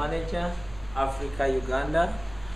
Manager, Africa, Uganda.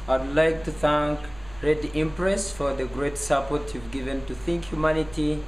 I'd like to thank Red Empress for the great support you've given to Think Humanity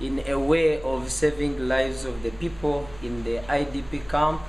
in a way of saving lives of the people in the IDP camp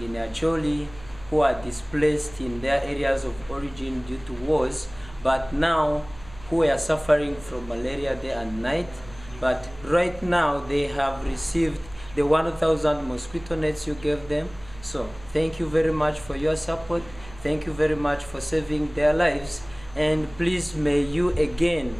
in Acholi who are displaced in their areas of origin due to wars, but now who are suffering from malaria day and night. But right now they have received the 1,000 mosquito nets you gave them. So thank you very much for your support. Thank you very much for saving their lives. And please may you again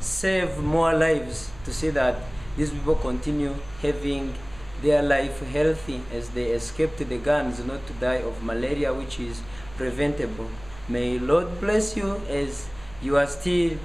save more lives to see that these people continue having their life healthy as they escape to the guns not to die of malaria which is preventable. May Lord bless you as you are still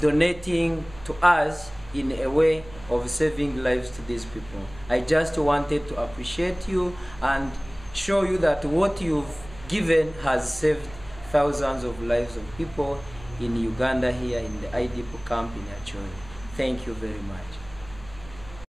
donating to us in a way of saving lives to these people. I just wanted to appreciate you and show you that what you've given has saved thousands of lives of people in Uganda here in the IDP camp in Acholi. Thank you very much.